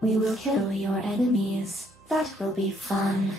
We will kill your enemies. That will be fun.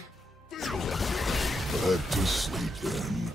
Back to sleep then.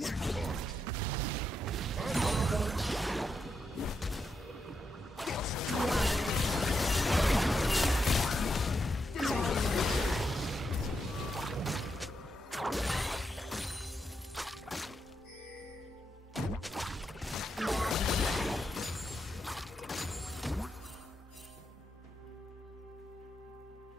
Yeah.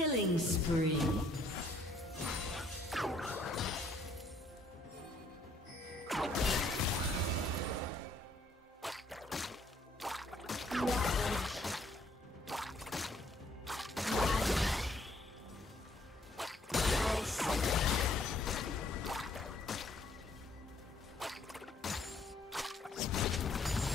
Killing spree.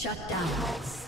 Shut down.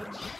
Forge.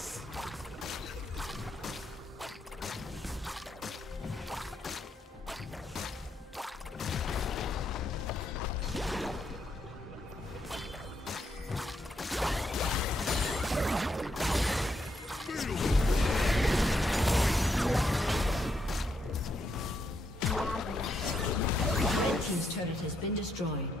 destroyed.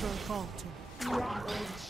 Been destroyed.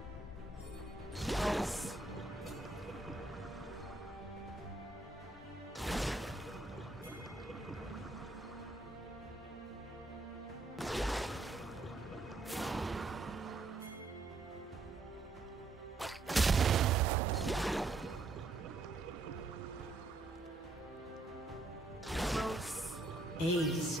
Yes.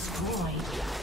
destroyed.